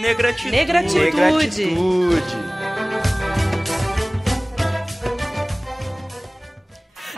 Negratitude. Negratitude. Negratitude.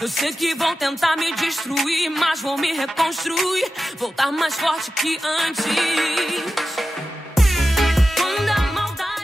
Eu sei que vão tentar me destruir, mas vou me reconstruir, voltar mais forte que antes.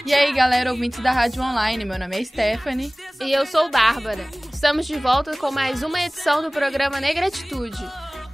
E aí, galera, ouvintes da Rádio Online, meu nome é Stephanie. E eu sou Bárbara. Estamos de volta com mais uma edição do programa Negratitude.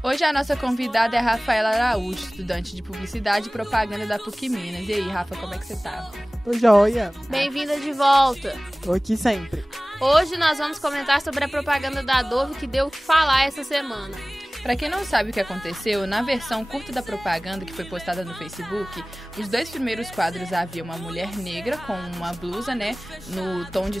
Hoje a nossa convidada é a Rafaela Araújo, estudante de Publicidade e Propaganda da PUC Minas. E aí, Rafa, como é que você tá? Tô joia. Bem-vinda de volta. Tô aqui sempre. Hoje nós vamos comentar sobre a propaganda da Dove que deu o que falar essa semana. Pra quem não sabe o que aconteceu, na versão curta da propaganda que foi postada no Facebook, os dois primeiros quadros havia uma mulher negra com uma blusa, né, no tom de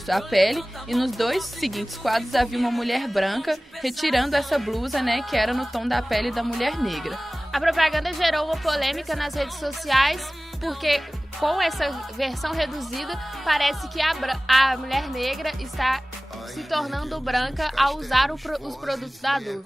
sua pele, e nos dois seguintes quadros havia uma mulher branca retirando essa blusa, né, que era no tom da pele da mulher negra. A propaganda gerou uma polêmica nas redes sociais porque com essa versão reduzida parece que a, a mulher negra está se tornando branca ao usar o pro- os produtos da Dove.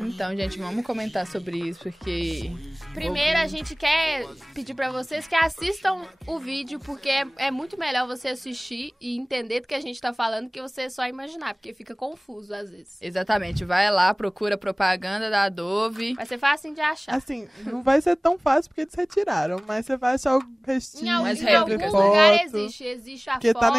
Então, gente, vamos comentar sobre isso porque Primeiro, a gente quer pedir pra vocês que assistam o vídeo, porque é, é muito melhor você assistir e entender do que a gente tá falando que você só imaginar, porque fica confuso às vezes. Exatamente, vai lá, procura propaganda da Adobe. Vai ser fácil de achar. Assim, não vai ser tão fácil porque eles retiraram, mas você vai achar o restinho. Em, al- Mas em algum né? lugar foto, existe, existe a Porque foto. tá na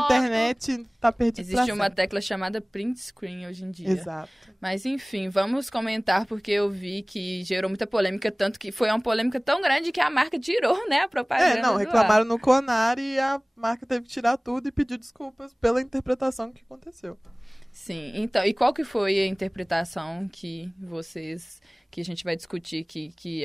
internet, tá perdido Existe uma tecla chamada print screen hoje em dia. Exato. Mas enfim, vamos comentar porque eu vi que gerou muita polêmica, tanto que foi uma polêmica tão grande que a marca tirou, né, a propaganda. É, não, reclamaram no Conar e a marca teve que tirar tudo e pediu desculpas pela interpretação que aconteceu. ar. Sim, então, e qual que foi a interpretação que vocês, que a gente vai discutir que, que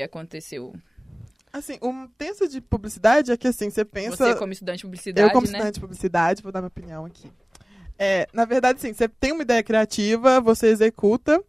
aconteceu? Assim, um tenso de publicidade é que assim, você pensa. Você como estudante de publicidade, Eu, como né? estudante de publicidade, vou dar minha opinião aqui. É, na verdade, sim, você tem uma ideia criativa, você executa,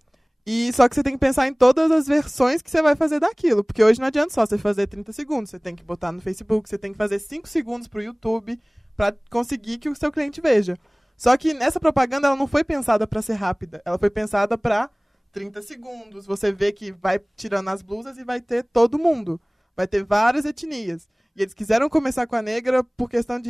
e só que você tem que pensar em todas as versões que você vai fazer daquilo. Porque hoje não adianta só você fazer 30 segundos, você tem que botar no Facebook, você tem que fazer 5 segundos pro YouTube para conseguir que o seu cliente veja. Só que nessa propaganda ela não foi pensada para ser rápida, ela foi pensada para 30 segundos. Você vê que vai tirando as blusas e vai ter todo mundo. Vai ter várias etnias. E eles quiseram começar com a negra por questão de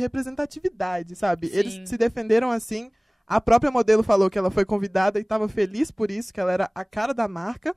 representatividade, sabe? Sim. Eles se defenderam assim. A própria modelo falou que ela foi convidada e estava feliz por isso, que ela era a cara da marca.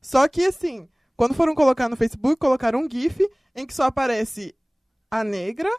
Só que, assim, quando foram colocar no Facebook, colocaram um GIF em que só aparece a negra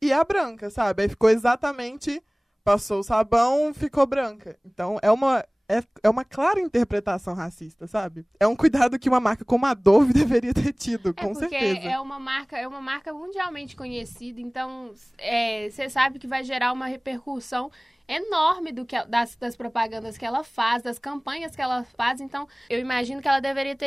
e a branca, sabe? Aí ficou exatamente. Passou o sabão, ficou branca. Então é uma. É, é uma clara interpretação racista, sabe? É um cuidado que uma marca como a Dove deveria ter tido, É com porque certeza. é uma marca, é uma marca mundialmente conhecida, então é, você sabe que vai gerar uma repercussão enorme do que das, das propagandas que ela faz, das campanhas que ela faz. Então, eu imagino que ela deveria ter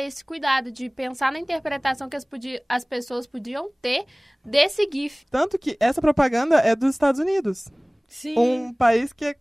esse cuidado de pensar na interpretação que as, podi- as pessoas podiam ter desse GIF. Tanto que essa propaganda é dos Estados Unidos. Sim. Um país que é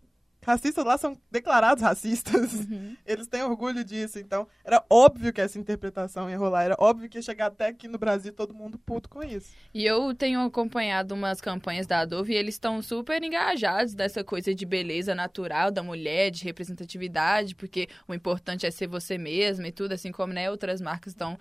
racistas lá são declarados racistas. Uhum. Eles têm orgulho disso. Então, era óbvio que essa interpretação ia rolar. Era óbvio que ia chegar até aqui no Brasil todo mundo puto com isso. E eu tenho acompanhado umas campanhas da Adobe e eles estão super engajados dessa coisa de beleza natural da mulher, de representatividade, porque o importante é ser você mesma e tudo, assim como né, outras marcas estão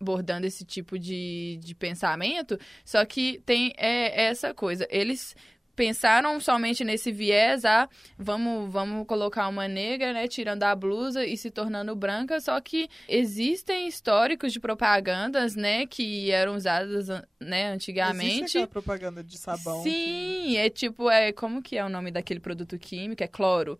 abordando esse tipo de, de pensamento. Só que tem é, essa coisa. Eles pensaram somente nesse viés, ah, vamos, vamos colocar uma negra, né, tirando a blusa e se tornando branca, só que existem históricos de propagandas, né, que eram usadas, né, Existe antigamente. aquela propaganda de sabão. que- Sim, é tipo, é como que é o nome daquele produto químico? É cloro.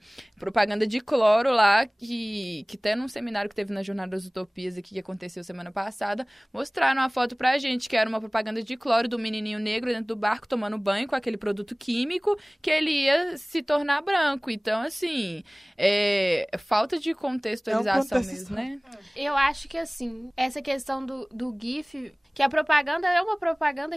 Propaganda de cloro lá, que, que até num seminário que teve na Jornada das Utopias aqui, que aconteceu semana passada, mostraram a foto pra gente, que era uma propaganda de cloro do menininho negro dentro do barco tomando banho com aquele produto químico, que ele ia se tornar branco. Então, assim, é falta de contextualização contexto- mesmo, né? Eu acho que assim, essa questão do, do GIF, que a propaganda é uma propaganda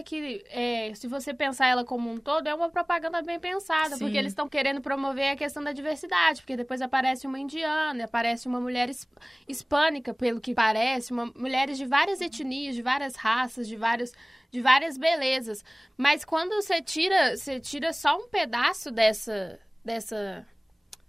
que, é, se você pensar ela como um todo, é uma propaganda bem pensada, Sim. porque eles estão querendo promover a questão da diversidade, porque depois aparece uma indiana, aparece uma mulher his- hispânica, pelo que parece, uma, mulheres de várias etnias, de várias raças, de vários de várias belezas. Mas quando você tira, você tira só um pedaço dessa dessa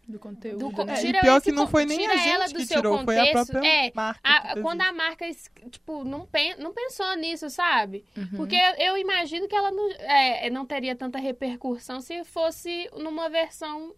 Do conteúdo. do co- né? É, e tira pior que não foi nem tira a gente que do seu tirou, foi a contexto. própria É, marca. a- quando a marca, tipo, não, pen, não pensou nisso, sabe? Uhum. Porque eu, eu imagino que ela não, é, não teria tanta repercussão se fosse numa versão.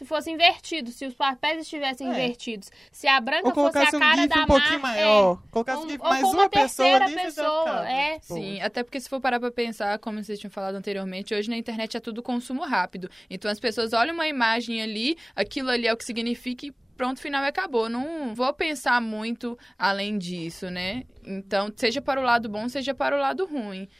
Se fosse invertido, se os papéis estivessem É. invertidos. Se a branca fosse colocasse a um cara da um pouquinho marca. maior. Colocasse Ou- um GIF ou mais com uma uma pessoa terceira ali, pessoa, é. Sim, até porque se for parar pra pensar, como vocês tinham falado anteriormente, hoje na internet é tudo consumo rápido. Então as pessoas olham uma imagem ali, aquilo ali é o que significa e pronto, final e acabou. Não vou pensar muito além disso, né? Então, seja para o lado bom, seja para o lado ruim.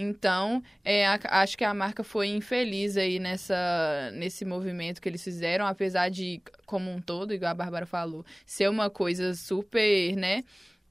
Então, é, a- acho que a marca foi infeliz aí nessa, nesse movimento que eles fizeram, apesar de, como um todo, igual a Bárbara falou, ser uma coisa super, né?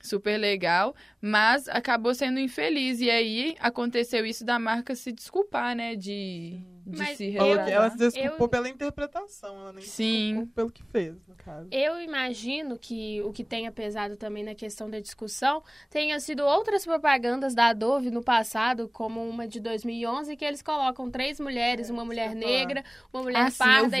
Super legal, mas acabou sendo infeliz. E aí aconteceu isso da marca se desculpar, né? De, de Mas se que ela se desculpou eu- pela interpretação, ela nem se Sim. desculpou pelo que fez, no caso. Eu imagino que o que tenha pesado também na questão da discussão tenha sido outras propagandas da Dove no passado, como uma de 2011, que eles colocam três mulheres, É, uma mulher negra, uma mulher Ah, parda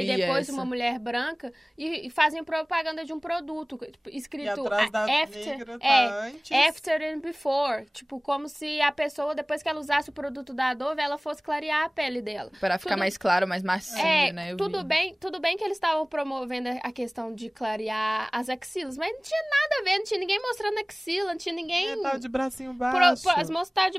e depois essa. uma mulher branca, e, e fazem propaganda de um produto tipo, E escrito atrás da after, negra é, antes. after and before. Tipo, como se a pessoa, depois que ela usasse o produto da Dove, ela fosse clarear a pele dela. Para ficar tudo- mais claro, mais macio, É, né? Eu tudo vi. bem, tudo bem que eles estavam promovendo a questão de clarear as axilas, mas não tinha nada a ver, não tinha ninguém mostrando axila, não tinha ninguém. É, tava de bracinho baixo. pro, as moças estavam de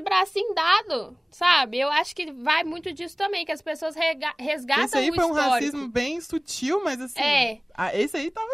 bracinho dado, sabe? Eu acho que vai muito disso também, que as pessoas rega- resgatam Esse aí o foi um racismo bem sutil, mas assim. É. ah, esse aí tava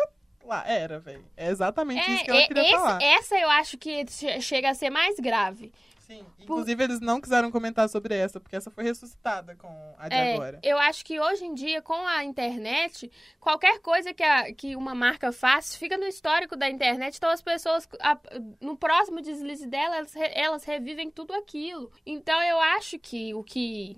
lá. Era, velho. É exatamente isso que É, ela é, queria esse- falar. essa eu acho que che- chega a ser mais grave. Sim. Inclusive, eles não quiseram comentar sobre essa, porque essa foi ressuscitada com a de É, agora. eu acho que hoje em dia, com a internet, qualquer coisa que, a- que uma marca faz fica no histórico da internet. Então, as pessoas, a- no próximo deslize dela, elas, elas revivem tudo aquilo. Então, eu acho que o que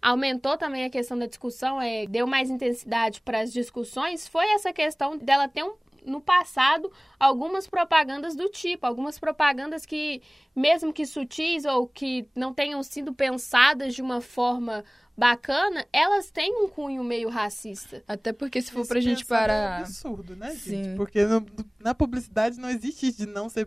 aumentou também a questão da discussão, é, deu mais intensidade para as discussões, foi essa questão dela ter um no passado algumas propagandas do tipo, algumas propagandas que, mesmo que sutis ou que não tenham sido pensadas de uma forma bacana, elas têm um cunho meio racista. Até porque se for Esse pra gente pensar É parar. absurdo, né, gente? Sim. Porque no- na publicidade não existe isso de não ser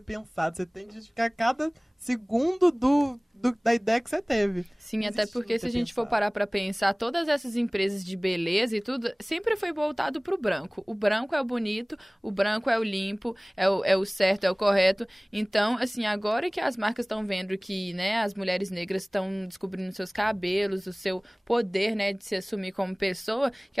pensado. Você tem que justificar cada segundo do, do- da ideia que você teve. Sim, Não até porque não se a gente for parar pra pensar, todas essas empresas de beleza e tudo, sempre foi voltado pro branco. O branco é o bonito, o branco é o limpo, é o, é o certo, é o correto. Então, assim, agora que as marcas estão vendo que, né, as mulheres negras estão descobrindo seus cabelos, o seu poder, né, de se assumir como pessoa, que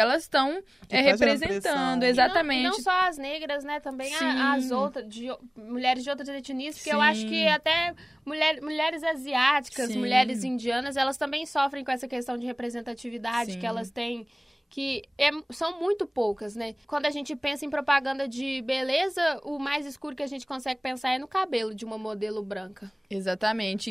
elas estão é, representando. E não- exatamente. E não, só as negras, né? Também a- Sim. as outras, de, mulheres de outras etnias, porque eu acho Sim. que até mulher, mulheres asiáticas, Sim. mulheres indianas, elas também sofrem com essa questão de representatividade Sim. que elas têm. Que é- são muito poucas, né? Quando a gente pensa em propaganda de beleza, o mais escuro que a gente consegue pensar é no cabelo de uma modelo branca. Exatamente.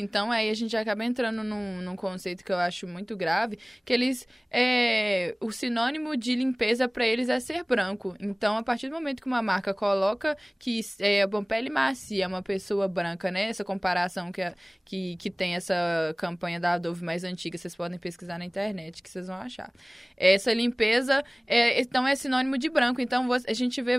Então aí a gente acaba entrando num, num conceito que eu acho muito grave, que eles é, o sinônimo de limpeza para eles é ser branco. Então a partir do momento que uma marca coloca que é uma pele macia, é uma pessoa branca, né? Essa comparação que, que, que tem essa campanha da Adobe mais antiga, vocês podem pesquisar na internet que vocês vão achar. Essa limpeza é, então é sinônimo de branco. Então a gente vê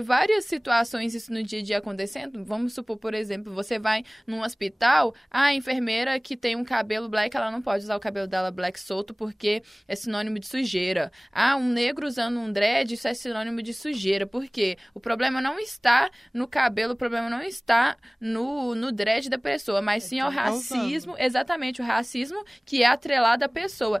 várias situações isso no dia a dia acontecendo. Vamos supor, por exemplo, você vai num hospital, a enfermeira que tem um cabelo black, ela não pode usar o cabelo dela black solto porque é sinônimo de sujeira. Ah, um negro usando um dread, isso é sinônimo de sujeira. Por quê? O problema não está no cabelo, o problema não está no, no dread da pessoa, mas sim ao tá usando. racismo, exatamente, o racismo que é atrelado à pessoa.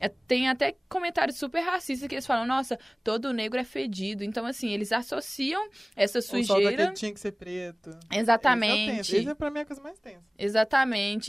É, tem até comentários super racistas que eles falam, nossa, todo negro é fedido. Então, assim, eles associam essa O sol sujeira... daquele tinha que ser preto. Exatamente. Esse é, Esse é pra mim a coisa mais tensa. Exatamente.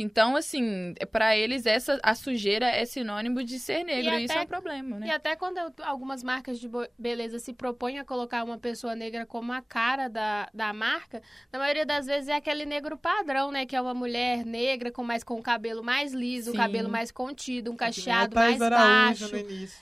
Então, assim, para eles essa a sujeira é sinônimo de ser negro. E E isso até- é um problema, E né? até quando eu- algumas marcas de beleza se propõem a colocar uma pessoa negra como a cara da, da marca, na maioria das vezes é aquele negro padrão, né? Que é uma mulher negra com mais com o cabelo mais liso, o cabelo mais contido, um cacheado Thais mais baixo.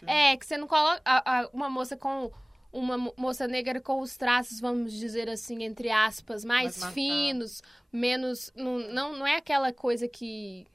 É, que você não coloca a- a- uma moça com uma mo- moça negra com os traços, vamos dizer assim, entre aspas, mais, Mais finos, menos não, não não é aquela coisa que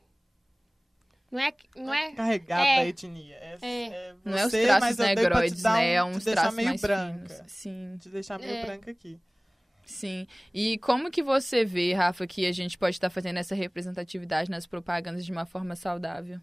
Não é, não é carregado É. da etnia. É, É. é Não é os traços negroides, né? É um, uns traços meio mais branca. finos. Sim, Te deixar meio É. branca aqui. sim. E como que você vê, Rafa, que a gente pode estar fazendo essa representatividade nas propagandas de uma forma saudável?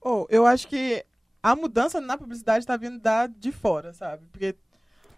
Oh, eu acho que a mudança na publicidade tá vindo da de fora, sabe? Porque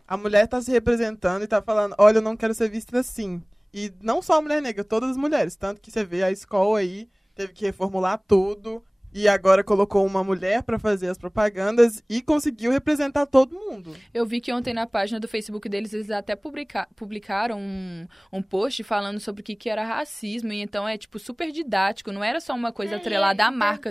a mulher tá se representando e tá falando, olha, eu não quero ser vista assim. E não só a mulher negra, todas as mulheres. Tanto que você vê a escola aí, teve que reformular tudo. E agora colocou uma mulher pra fazer as propagandas e conseguiu representar todo mundo. Eu vi que ontem na página do Facebook deles, eles até publica publicaram um, um post falando sobre o que, que era racismo. E então é, tipo, super didático. Não era só uma coisa É, atrelada à então- marca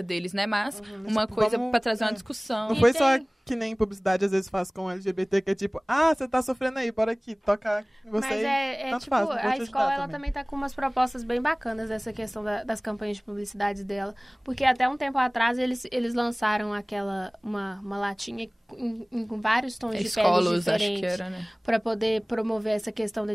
deles, né? Mas uma Tipo, coisa pra trazer uma é. discussão. Não E foi só tem- que nem publicidade às vezes faz com LGBT, que é tipo, ah, você tá sofrendo aí, bora aqui, toca em você. Mas é, é tanto tipo, faz, a escola ela também. também tá com umas propostas bem bacanas dessa questão da- das campanhas de publicidade dela. Porque até um tempo atrás eles, eles lançaram aquela, uma, uma latinha em- em- com vários tons de pele Escolos, acho que diferentes era, né? para poder promover essa questão da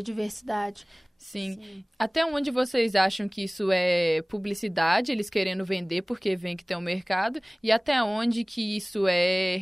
diversidade. Sim. Até onde vocês acham que isso é publicidade, eles querendo vender porque vem que tem um mercado, e até onde que isso é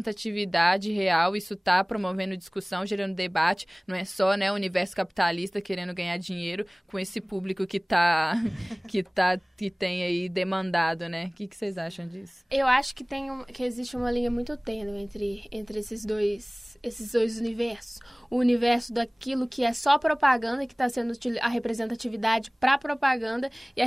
representatividade real, isso tá promovendo discussão, gerando debate, não é só, né, o universo capitalista querendo ganhar dinheiro com esse público que tá que tá que tem aí demandado, né? O que, que vocês acham disso? Eu acho que tem um- que existe uma linha muito tênue entre, entre esses dois esses dois universos. O universo daquilo que é só propaganda, que está sendo a representatividade para propaganda e a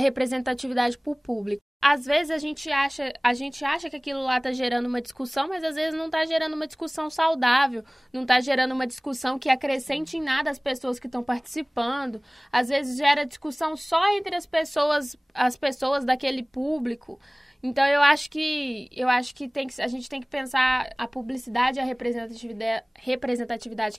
representatividade para o público. Às vezes a gente acha, a gente acha que aquilo lá está gerando uma discussão, mas às vezes não está gerando uma discussão saudável, não está gerando uma discussão que acrescente em nada as pessoas que estão participando. Às vezes gera discussão só entre as pessoas, as pessoas daquele público. Então eu acho que eu acho que, tem que a gente tem que pensar a publicidade e a representatividade, representatividade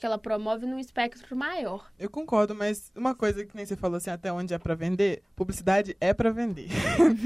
que ela promove num espectro maior. Eu concordo, mas uma coisa que nem você falou assim, até onde é pra vender, publicidade é pra vender.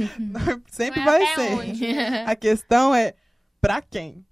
Sempre é vai até ser. onde. A questão é pra quem?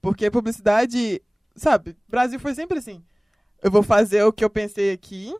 Porque publicidade, sabe, Brasil foi sempre assim. Eu vou fazer o que eu pensei aqui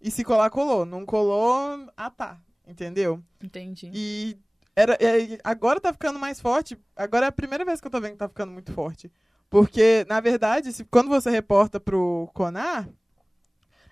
e se colar, colou. Não colou, ah tá. Entendeu? Entendi. E era, é, agora tá ficando mais forte. Agora é a primeira vez que eu tô vendo que tá ficando muito forte. Porque, na verdade, se, quando você reporta pro Conar,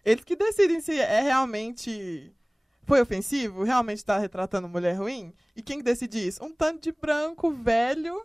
eles que decidem se é realmente. Foi ofensivo? Realmente tá retratando mulher ruim? E quem que decide isso? Um tanto de branco, velho,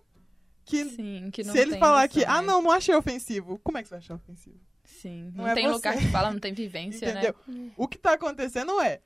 que. Sim, que não se ele falar que, ah, né? não, não achei ofensivo, como é que você vai achar ofensivo? Sim, não não, é tem você. lugar que fala, não tem vivência, Entendeu? né? O que tá acontecendo é.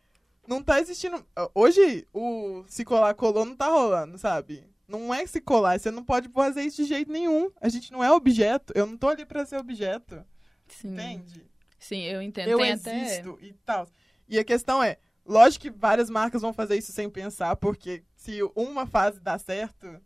Não tá existindo. Hoje, o se colar colou não tá rolando, sabe? Não é se colar, você não pode fazer isso de jeito nenhum. A gente não é objeto. Eu não tô ali pra ser objeto. Sim. Entende? Sim, eu entendo. Eu tem até existo e tal. E a questão é, lógico que várias marcas vão fazer isso sem pensar, porque se uma fase dá certo,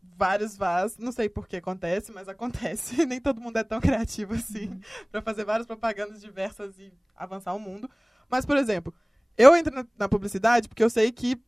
vários faz. Não sei por que acontece, mas acontece. Nem todo mundo é tão criativo assim pra fazer várias propagandas diversas e avançar o mundo. Mas, por exemplo, eu entro na, na publicidade porque eu sei que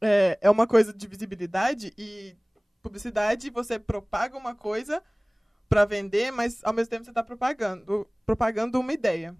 é, é uma coisa de visibilidade e publicidade você propaga uma coisa pra vender, mas ao mesmo tempo você tá propagando, propagando uma ideia.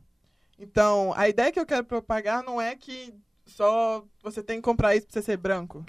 Então, a ideia que eu quero propagar não é que só você tem que comprar isso pra você ser branco.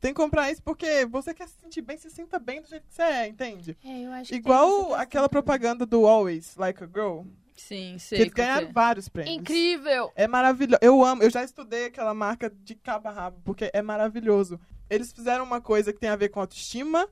Tem que comprar isso porque você quer se sentir bem, se sinta bem do jeito que você é, entende? É, eu acho Igual aquela propaganda do Always Like a Girl, Sim, que sei. eles que ganharam é. vários prêmios. Incrível! É maravilhoso. Eu amo. Eu já estudei aquela marca de cabo a rabo, porque é maravilhoso. Eles fizeram uma coisa que tem a ver com autoestima,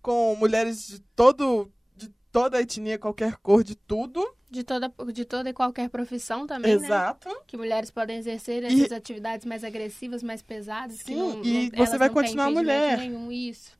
com mulheres de todo de toda a etnia, qualquer cor, de tudo. De toda, de toda e qualquer profissão também, né? Exato. Que mulheres podem exercer E- essas atividades mais agressivas, mais pesadas. que Sim, não, e não- você elas vai continuar mulher. Nenhum, isso.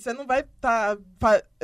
Você não vai estar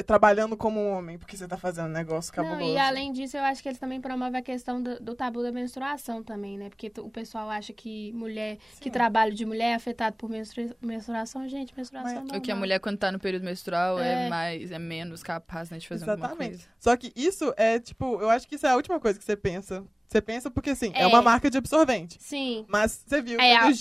trabalhando como um homem porque você tá fazendo um negócio cabuloso. Não, e além disso, eu acho que eles também promovem a questão do, do tabu da menstruação também, né? Porque o pessoal acha que mulher, que Sim. trabalho de mulher é afetado por menstrua- menstruação. Gente, menstruação Mas- não. O que a mulher, quando tá no período menstrual, é, É. mais, é menos capaz né, de fazer alguma Exatamente. coisa. Só que isso é, tipo, eu acho que isso é a última coisa que você pensa. Você pensa porque, assim, é, É. uma marca de absorvente. Sim. Mas você viu É, que a gente...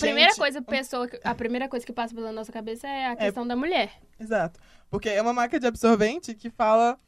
primeira coisa pessoa, que- a primeira coisa que passa pela nossa cabeça é a questão da mulher. Exato. Porque é uma marca de absorvente que fala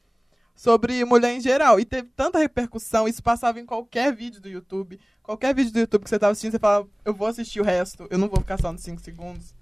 sobre mulher em geral. E teve tanta repercussão, isso passava em qualquer vídeo do YouTube. Qualquer vídeo do YouTube que você tava assistindo, você falava, eu vou assistir o resto, eu não vou ficar só nos 5 segundos.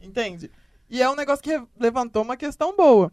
Entende? E é um negócio que levantou uma questão boa.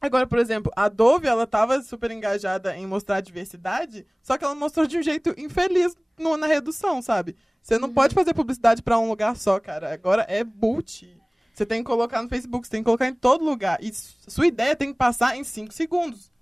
Agora, por exemplo, a Dove, ela tava super engajada em mostrar a diversidade, só que ela mostrou de um jeito infeliz no- na redução, sabe? Você não pode fazer publicidade pra um lugar só, cara. Agora é boot. Você tem que colocar no Facebook, você tem que colocar em todo lugar. E sua ideia tem que passar em 5 segundos.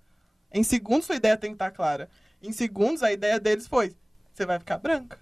Em segundos, sua ideia tem que estar clara. Em segundos, a ideia deles foi: você vai ficar branca.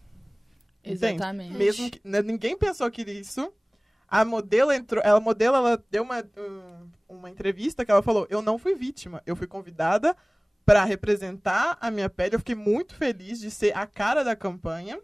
Entende? Exatamente. Mesmo que né, ninguém pensou que isso. A modelo entrou, ela modelo, ela deu uma, um- uma entrevista que ela falou: "Eu não fui vítima, eu fui convidada para representar a minha pele. Eu fiquei muito feliz de ser a cara da campanha."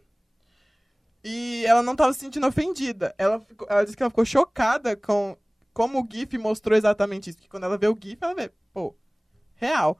E ela não estava se sentindo ofendida. Ela, ficou- ela disse que ela ficou chocada com como o GIF mostrou exatamente isso. Que quando ela vê o GIF, ela vê, pô, real.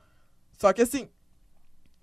Só que assim,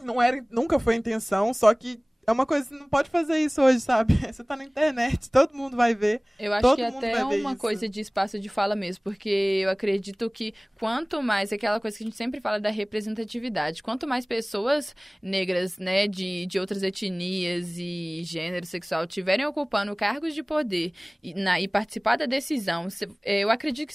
não era, nunca foi a intenção, só que é uma coisa que você não pode fazer isso hoje, sabe? Você tá na internet, todo mundo vai ver. Eu acho Todo que até é uma isso. coisa de espaço de fala mesmo, porque eu acredito que quanto mais, é aquela coisa que a gente sempre fala da representatividade, quanto mais pessoas negras, né, de, de outras etnias e gênero sexual tiverem ocupando cargos de poder e, na, e participar da decisão, se- eh, eu acredito que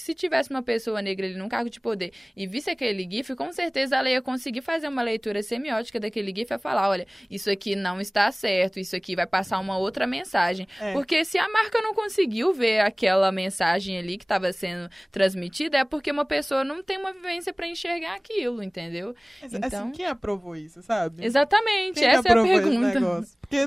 se tivesse uma pessoa negra ali num cargo de poder e visse aquele GIF, com certeza ela ia conseguir fazer uma leitura semiótica daquele GIF e falar, olha, isso aqui não está certo, isso aqui vai passar uma outra mensagem. É. Porque se a marca não conseguiu ver aquela mensagem ali que estava sendo transmitida, é porque uma pessoa não tem uma vivência para enxergar aquilo, entendeu? Mas, Então- Assim, quem aprovou isso, sabe? Exatamente, Quem essa é a pergunta. Porque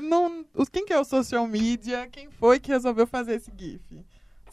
não, os, quem que é o social media? Quem foi que resolveu fazer esse GIF?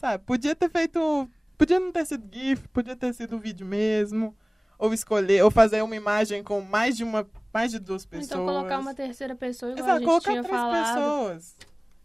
Sabe, podia ter feito. Podia não ter sido GIF, podia ter sido vídeo mesmo. Ou escolher, ou fazer uma imagem com mais de uma. Mais de duas pessoas. Então colocar uma terceira pessoa, igual a Exato, gente colocar tinha três falado. pessoas.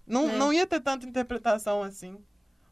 Não, É. não ia ter tanta interpretação assim.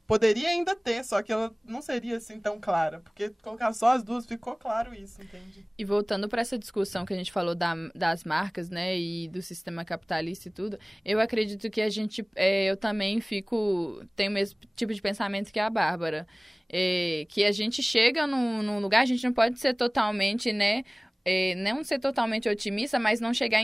Poderia ainda ter, só que ela não seria assim tão clara. Porque colocar só as duas ficou claro isso, entende? E voltando para essa discussão que a gente falou da- das marcas, né, e do sistema capitalista e tudo, eu acredito que a gente, é, eu também fico, tenho o mesmo tipo de pensamento que a Bárbara, É, que a gente chega num, num lugar, a gente não pode ser totalmente, né, é, não ser totalmente otimista, mas não chegar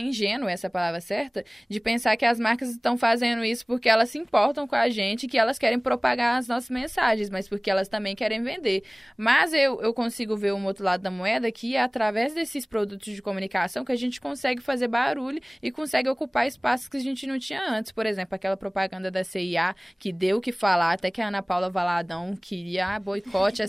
ingênuo, essa é a palavra certa, de pensar que as marcas estão fazendo isso porque elas se importam com a gente, que elas querem propagar as nossas mensagens, mas porque elas também querem vender. Mas eu, eu consigo ver um outro lado da moeda que é através desses produtos de comunicação que a gente consegue fazer barulho e consegue ocupar espaços que a gente não tinha antes. Por exemplo, aquela propaganda da CIA que deu o que falar, até que a Ana Paula Valadão queria ah, boicote a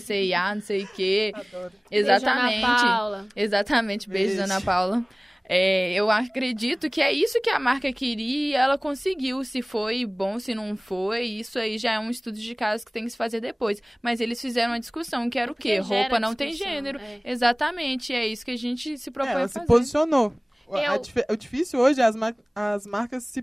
CIA, não sei o quê. Adoro. Exatamente. Beijo, Ana Paula. Exatamente, beijo, Beijo. Ana Paula. É, eu acredito que é isso que a marca queria e ela conseguiu. Se foi bom, se não foi, isso aí já é um estudo de caso que tem que se fazer depois. Mas eles fizeram uma discussão que era o quê? Roupa não tem gênero. é. Exatamente, é isso que a gente se É, propõe ela a se fazer. posicionou. A- a Eu- o difícil hoje é as, mar- as marcas se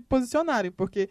posicionarem, porque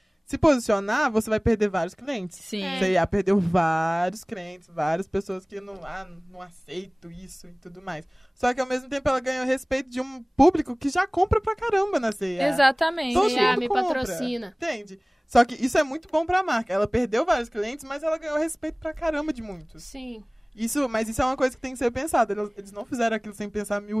se posicionar, você vai perder vários clientes. Sim. É. Você já perdeu vários clientes, várias pessoas que não, ah, não aceito isso e tudo mais. Só que ao mesmo tempo ela ganhou respeito de um público que já compra pra caramba na CIA. Exatamente. Todo CIA me compra. patrocina. Entende? Só que isso é muito bom pra marca. Ela perdeu vários clientes, mas ela ganhou respeito pra caramba de muitos. Sim. Isso, mas isso é uma coisa que tem que ser pensada. Eles, eles não fizeram aquilo sem pensar mil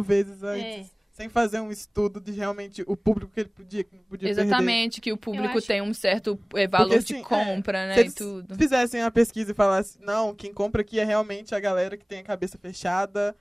vezes antes. É. Sem fazer um estudo de realmente o público que ele podia, que não podia perder. Exatamente, que o público acho- tem um certo é, valor Porque, de assim, compra, Se né? E eles tudo. fizessem uma pesquisa e falassem, não, quem compra aqui é realmente a galera que tem a cabeça fechada.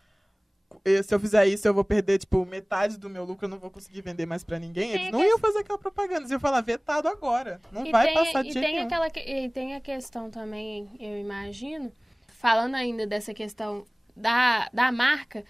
E Se eu fizer isso, eu vou perder, tipo, metade do meu lucro, eu não vou conseguir vender mais pra ninguém. Tem Eles a não que- iam fazer aquela propaganda, eles iam falar vetado agora. Não E vai tem, passar de e tem nenhum. aquela que- e tem a questão também, eu imagino, falando ainda dessa questão da, da marca,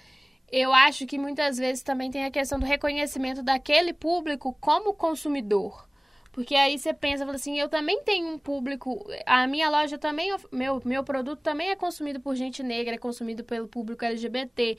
eu acho que muitas vezes também tem a questão do reconhecimento daquele público como consumidor. Porque aí você pensa, fala assim, eu também tenho um público, a minha loja também, meu, meu produto também é consumido por gente negra, é consumido pelo público LGBT,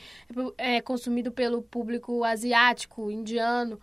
é é consumido pelo público asiático, indiano.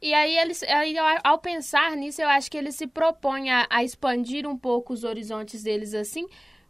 E aí, eles, aí, ao- ao pensar nisso, eu acho que eles se propõem a, a expandir um pouco os horizontes deles assim,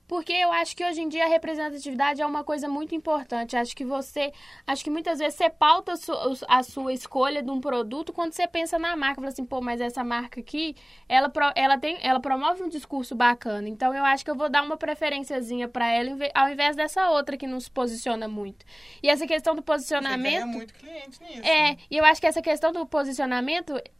Porque eu acho que hoje em dia a representatividade é uma coisa muito importante. Acho que você. Acho que muitas vezes você pauta a sua, a sua escolha de um produto quando você pensa na marca. Fala assim, pô, mas essa marca aqui, ela, ela, tem, ela promove um discurso bacana. Então eu acho que eu vou dar uma preferenciazinha para ela ao invés dessa outra que não se posiciona muito. E essa questão do posicionamento. Você muito cliente nisso. É, e eu acho que essa questão do posicionamento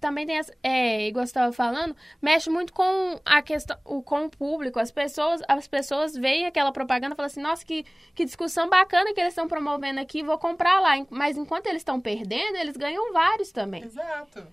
também tem. Essa, é, igual você estava falando, mexe muito com a questão, com o público. As pessoas, as pessoas pessoas veem aquela propaganda e falam assim, nossa, que, que discussão bacana que eles estão promovendo aqui, vou comprar lá. Mas enquanto eles estão perdendo, eles ganham vários também. Exato.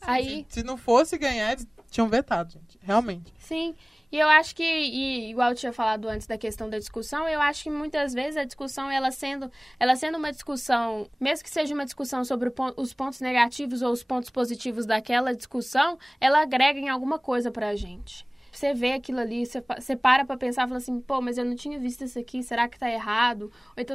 Aí... Se, se, não fosse ganhar, eles tinham vetado, gente. Realmente. Sim. E eu acho que, e, igual eu tinha falado antes da questão da discussão, eu acho que muitas vezes a discussão, ela sendo, ela sendo uma discussão, mesmo que seja uma discussão sobre os pontos negativos ou os pontos positivos daquela discussão, ela agrega em alguma coisa pra gente você vê aquilo ali, você, você para pra pensar e fala assim, pô, mas eu não tinha visto isso aqui, será que tá errado? Ou então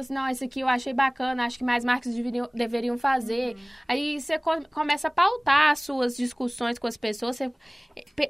assim, não, esse aqui eu achei bacana, acho que mais marcas deveriam, deveriam fazer. Uhum. Aí você começa a pautar as suas discussões com as pessoas. Você,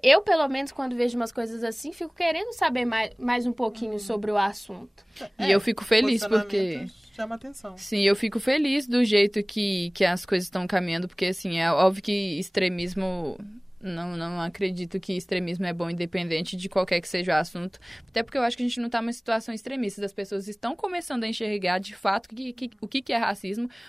eu, pelo menos, quando vejo umas coisas assim, fico querendo saber mais, mais um pouquinho uhum. sobre o assunto. É, e eu fico feliz porque chama atenção. Sim, eu fico feliz do jeito que, que as coisas estão caminhando, porque assim, é óbvio que extremismo não, não acredito que extremismo é bom, independente de qualquer que seja o assunto. Até porque eu acho que a gente não está numa situação extremista. As pessoas estão começando a enxergar de fato que, que, o que, que é racismo,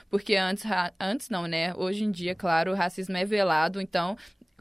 porque antes, antes não, né? Hoje em dia, claro, o racismo é velado, então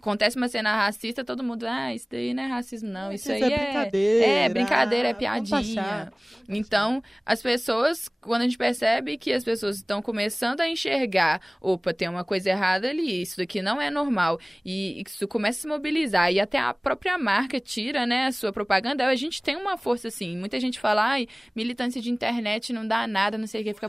acontece uma cena racista, todo mundo, ah, isso daí não é racismo, não. Isso, isso aí é brincadeira. É, brincadeira, é piadinha. Então, as pessoas, quando a gente percebe que as pessoas estão começando a enxergar, opa, tem uma coisa errada ali, isso daqui não é normal. E isso começa a se mobilizar. E até a própria marca tira, né, a sua propaganda. A gente tem uma força, assim. Muita gente fala, ai, militância de internet não dá nada, não sei o que, fica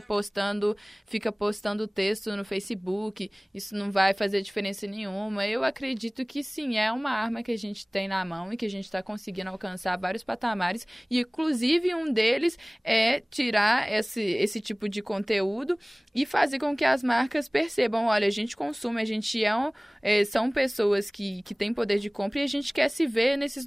postando, fica postando texto no Facebook, isso não vai fazer diferença nenhuma. Eu acredito acredito que sim, é uma arma que a gente tem na mão e que a gente está conseguindo alcançar vários patamares. E, inclusive, um deles é tirar esse, esse tipo de conteúdo e fazer com que as marcas percebam: olha, a gente consome, a gente é, um, é são pessoas que, que têm poder de compra e a gente quer se ver nesses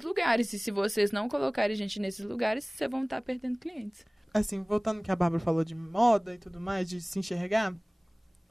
lugares. E se vocês não colocarem a gente nesses lugares, vocês vão estar perdendo clientes. Assim, voltando que a Bárbara falou de moda e tudo mais, de se enxergar,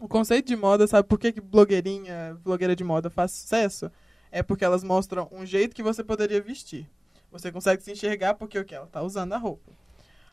o conceito de moda, sabe por que, que blogueirinha, blogueira de moda faz sucesso? É porque elas mostram um jeito que você poderia vestir. Você consegue se enxergar porque o que ela está usando a roupa.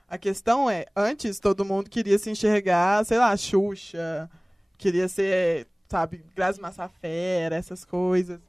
A questão é, antes todo mundo queria se enxergar, sei lá, Xuxa, queria ser, sabe, Grazi Massafera, essas coisas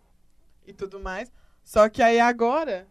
e tudo mais. Só que aí agora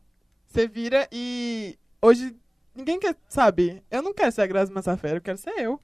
você vira e hoje ninguém quer, sabe? Eu não quero ser a Grazi Massafera, eu quero ser eu.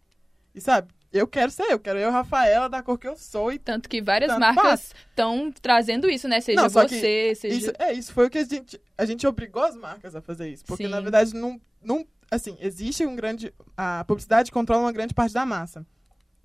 E sabe, eu quero ser eu, quero eu, Rafaela, da cor que eu sou. E Tanto que várias tanto marcas estão trazendo isso, né? Seja não, você, seja. Isso, é, isso foi o que a gente. A gente obrigou as marcas a fazer isso. Porque, Sim. na verdade, não, não. Assim, existe um grande. A publicidade controla uma grande parte da massa.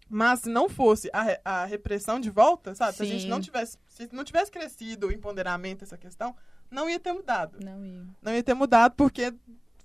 Mas se não fosse a, a repressão de volta, sabe? Sim. Se a gente não tivesse. Se não tivesse crescido o empoderamento, essa questão, não ia ter mudado. Não ia. Não ia ter mudado porque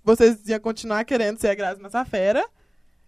vocês iam continuar querendo ser a Grazi Massafera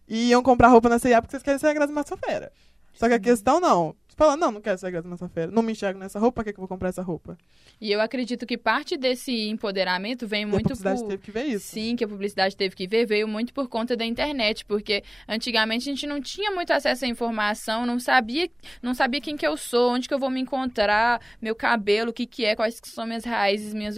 e iam comprar roupa na C&A porque vocês querem ser a Grazi Massafera. Só que a questão não, fala, não, não quero ser graça nessa feira. Não me enxergo nessa roupa, para que, que eu vou comprar essa roupa? E eu acredito que parte desse empoderamento vem muito por... a publicidade por... teve que ver isso. Sim, que a publicidade teve que ver, veio muito por conta da internet, porque antigamente a gente não tinha muito acesso à informação, não sabia, não sabia quem que eu sou, onde que eu vou me encontrar, meu cabelo, o que que é, quais que são minhas raízes, minhas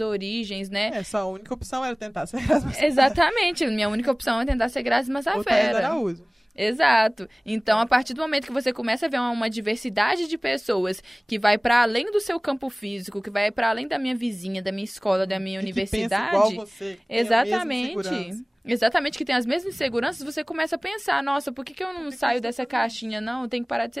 origens, né? É, sua única opção era tentar ser Exatamente, minha única opção era tentar ser Graça Massafera. Outra Araújo. Exato. Então, a partir do momento que você começa a ver uma, diversidade de pessoas que vai para além do seu campo físico, que vai para além da minha vizinha, da minha escola, da minha e universidade. Que igual você, exatamente. Exatamente, que tem as mesmas inseguranças, você começa a pensar, nossa, por que, que eu não saio dessa caixinha? Não, tem que parar de ser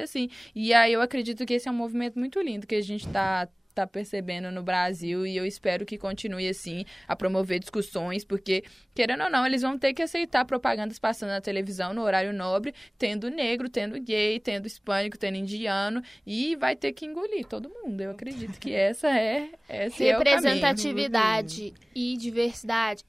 assim. E aí eu acredito que esse é um movimento muito lindo que a gente está está percebendo no Brasil e eu espero que continue assim a promover discussões, porque querendo ou não, eles vão ter que aceitar propagandas passando na televisão no horário nobre, tendo negro, tendo gay, tendo hispânico, tendo indiano e vai ter que engolir todo mundo. Eu acredito que essa é essa representatividade é e diversidade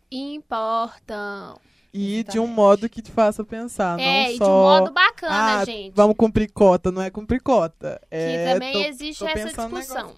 importam. E de um modo que te faça pensar, é, não e só... de um modo bacana, ah, gente. Vamos cumprir cota, não é cumprir cota. É, que também tô, existe tô essa discussão.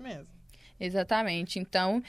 Isso mesmo. Exatamente. Então,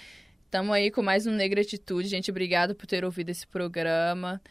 Tamo aí com mais um Negra Atitude. Gente, obrigado por ter ouvido esse programa.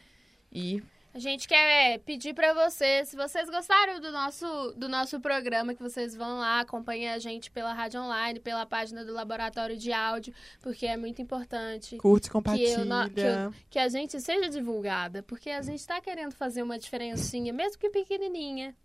E A gente quer pedir para vocês, se vocês gostaram do nosso, do nosso programa, que vocês vão lá, acompanhem a gente pela rádio online, pela página do Laboratório de Áudio, porque é muito importante Curte, que, compartilha. eu que, eu- que a gente seja divulgada, porque a gente tá querendo fazer uma diferencinha, mesmo que pequenininha.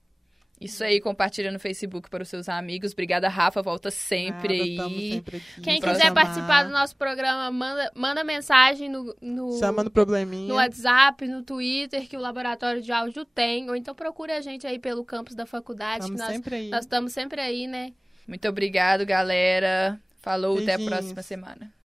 Isso aí, compartilha no Facebook para os seus amigos. Obrigada, Rafa. Volta sempre Nada, tamo aí. sempre aqui Quem quiser chamar. participar do nosso programa, manda, manda mensagem no, no, Chama no probleminha. no WhatsApp, no Twitter, que o Laboratório de Áudio tem, ou então procure a gente aí pelo campus da faculdade, Tamo nós sempre aí. nós estamos sempre aí, né? Muito obrigado, galera. Falou, até a Beijinhos. próxima semana.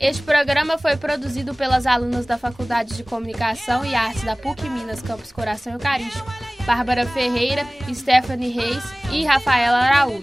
Este programa foi produzido pelas alunas da Faculdade de Comunicação e Artes da PUC Minas Campus Coração Eucarístico, Bárbara Ferreira, Stephanie Reis e Rafaela Araújo.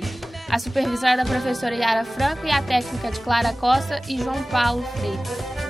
A supervisão é da professora Yara Franco e a técnica de Clara Costa e João Paulo Freitas.